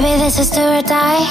Baby, this is do or die.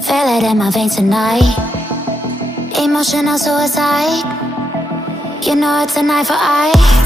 Feel it in my veins tonight. Emotional suicide. You know it's a knife for eye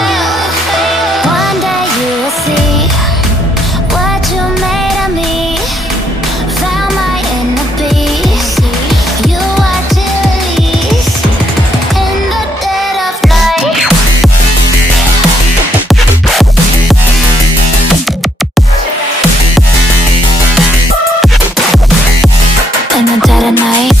on dead at night.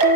You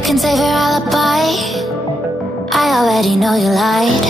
can save your alibi. I already know you lied.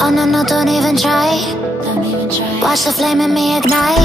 Oh no, no, don't even try. Don't even try. Watch the flame in me ignite.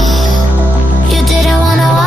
You didn't wanna.